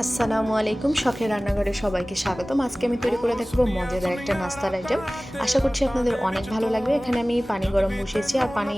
আসসালামু আলাইকুম, শখের রান্নাঘরে সবাইকে স্বাগতম। আজকে আমি তৈরি করে দেখব মজাদার একটা নাস্তার আইটেম আশা করছি আপনাদের অনেক ভালো লাগবে। এখানে আমি পানি গরম বসিয়েছি আর পানি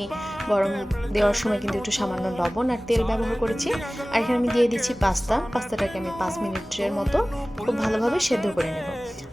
গরম দেওয়ার সময় কিন্তু একটু সামান্য লবণ আর তেল ব্যবহার করেছি। আর এখানে আমি দিয়ে দিচ্ছি পাস্তা। পাস্তাটাকে আমি পাঁচ মিনিটের মতো খুব ভালোভাবে সেদ্ধ করে নেব।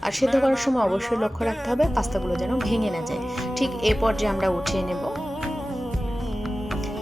আর সেদ্ধ করার সময় অবশ্যই লক্ষ্য রাখতে হবে পাস্তাগুলো যেন ভেঙে না যায়। ঠিক এ পর্যায়ে আমরা উঠিয়ে নেব।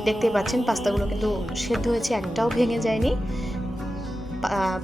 দেখতে পাচ্ছেন, পাস্তাগুলো কিন্তু সেদ্ধ হয়েছে, একটাও ভেঙে যায়নি।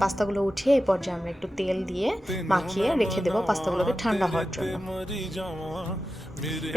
পাস্তাগুলো উঠিয়ে এই পর্যায়ে আমরা একটু তেল দিয়ে মাখিয়ে রেখে দেবো পাস্তাগুলোকে ঠান্ডা হওয়ার জন্য।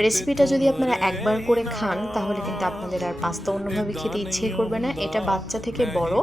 রেসিপিটা যদি আপনারা একবার করে খান, তাহলে কিন্তু আপনাদের আর পাস্তা অন্যভাবে খেতে ইচ্ছে করবে না। এটা বাচ্চা থেকে বড়।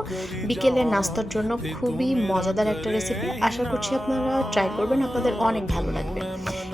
বিকেলের নাস্তার জন্য খুবই মজাদার একটা রেসিপি। আশা করছি আপনারা ট্রাই করবেন, আপনাদের অনেক ভালো লাগবে।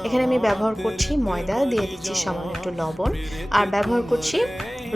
এখানে আমি ব্যবহার করছি ময়দা, দিয়ে দিচ্ছি সামান্য একটু লবণ। আর ব্যবহার করছি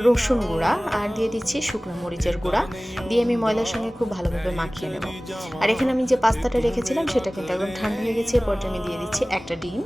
রসুন গুঁড়া আর দিয়ে দিচ্ছি শুকনো মরিচের গুঁড়া দিয়ে আমি ময়দার সঙ্গে খুব ভালোভাবে মাখিয়ে নেব আর এখানে আমি যে পাস্তাটা রেখেছিলাম সেটা কিন্তু একদম ঠান্ডা হয়ে গেছে এরপর আমি দিয়ে দিচ্ছি একটা ডিম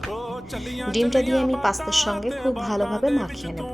ডিমটা দিয়ে আমি পাস্তার সঙ্গে খুব ভালোভাবে মাখিয়ে নেব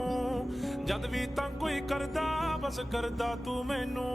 ਜਦ ਵੀ ਤਾਂ ਕੋਈ ਕਰਦਾ ਬਸ ਕਰਦਾ ਤੂੰ ਮੈਨੂੰ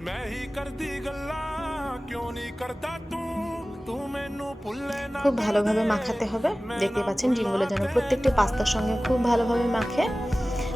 ਮੈਂ ਹੀ ਕਰਦੀ ਗੱਲਾਂ ਕਿਉਂ ਨਹੀਂ ਕਰਦਾ ਤੂੰ ਤੂੰ ਮੈਨੂੰ ਭੁੱਲੇ ਨਾ খুব ভালোভাবে মাখাতে হবে দেখতে পাচ্ছেন ডিমগুলো যেন প্রত্যেকটি পাস্তার সঙ্গে খুব ভালোভাবে মাখে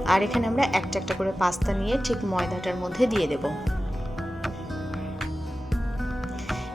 আর এখানে আমরা একটা একটা করে পাস্তা নিয়ে ঠিক ময়দাটার মধ্যে দিয়ে দেব।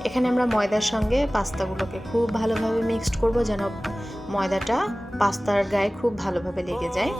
এখানে আমরা ময়দার সঙ্গে পাস্তাগুলোকে খুব ভালোভাবে মিক্সড করব যেন ময়দাটা পাস্তার গায়ে খুব ভালোভাবে লেগে যায়।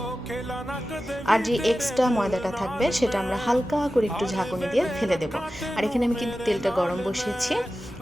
আর যে এক্সট্রা ময়দাটা থাকবে সেটা আমরা হালকা করে একটু ঝাঁকুনি দিয়ে ফেলে দেব। আর এখানে আমি কিন্তু তেলটা গরম বসিয়েছি।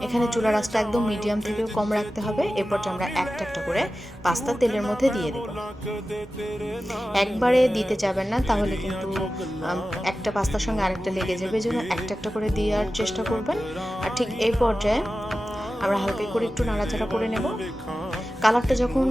এখানে চুলা রাসটা একদম মিডিয়াম থেকেও কম রাখতে হবে। এরপর আমরা একটা একটা করে পাস্তা তেলের মধ্যে দিয়ে দেব। একবারে দিতে যাবেন না, তাহলে কিন্তু একটা পাস্তার সঙ্গে আরেকটা লেগে যাবে জন্য একটা একটা করে দেওয়ার চেষ্টা করবেন। আর ঠিক এই পর্যায়ে আমরা হালকা করে একটু নাড়াচাড়া করে নেব। কালারটা যখন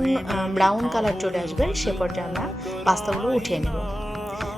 ব্রাউন কালার চলে আসবে, সে পর্যায়ে আমরা পাস্তাগুলো উঠিয়ে নেব।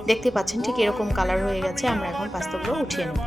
দেখতে পাচ্ছেন ঠিক এরকম কালার হয়ে গেছে, আমরা এখন পাস্তাগুলো উঠিয়ে নেব।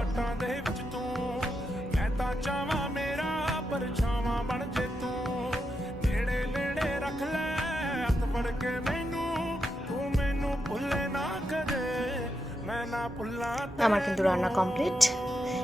আমার কিন্তু রান্না কমপ্লিট।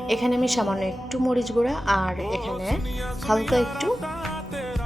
এখানে আমি সামান্য একটু মরিচ গুঁড়া আর এখানে হালকা একটু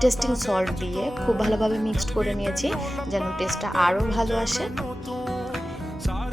টেস্টিং সল্ট দিয়ে খুব ভালোভাবে মিক্সড করে নিয়েছি, যেন টেস্টটা আরও ভালো আসে।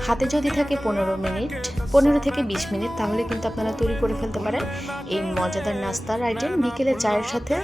হাতে যদি থাকে পনেরো মিনিট, পনেরো থেকে বিশ মিনিট, তাহলে কিন্তু আপনারা তৈরি করে ফেলতে পারেন। এই মজাদার নাস্তার আইটেম বিকেলে চায়ের সাথে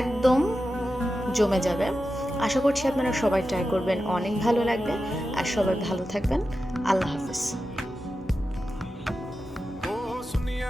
একদম জমে যাবে। আশা করছি আপনারা সবাই ট্রাই করবেন, অনেক ভালো লাগবে। আর সবাই ভালো থাকবেন। আল্লাহ হাফিজ।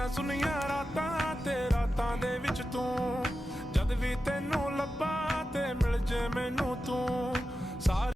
ਸੁਣੀਆਂ ਰਾਤਾਂ ਤੇ ਰਾਤਾਂ ਦੇ ਵਿੱਚ ਤੂੰ